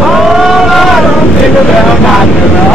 Hold on, don't think about it.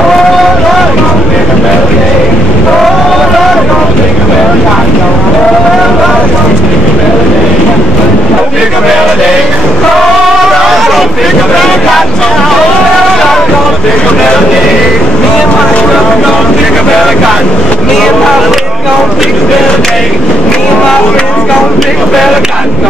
pick a melody. Oh, I'm gonna pick a melody. Cotton I'm gonna pick a melody. Me and my friend gonna pick a melody. Me and my friend gonna pick a melody. Me and my friend gonna pick a melody. Cotton.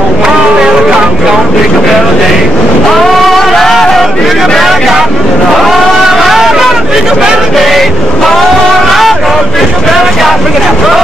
Pick a melody. Pick a melody. Oh, I'm gonna pick a melody. Cotton. Oh, I'm gonna pick a melody. Oh, I'm gonna pick a melody. Cotton. Oh,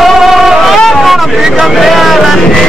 I'm gonna pick a melody.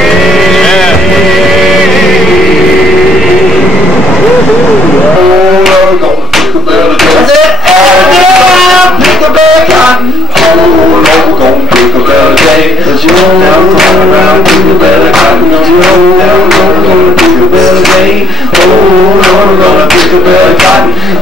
Picklebell I said, oh. Oh no. Cause you don't Cotton. You don't. Oh no, Cotton. Oh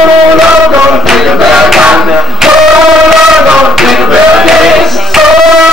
no. Oh no, Cotton. Oh no. Oh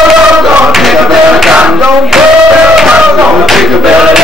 no, Cotton. Don't gonna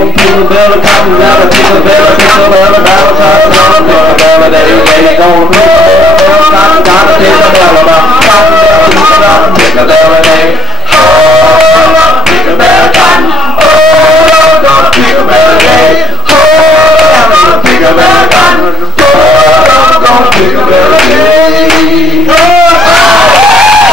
Jingle bell, jingle bell, jingle bell, jingle bell, a bell.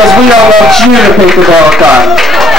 because we don't want you to pick the wrong guy.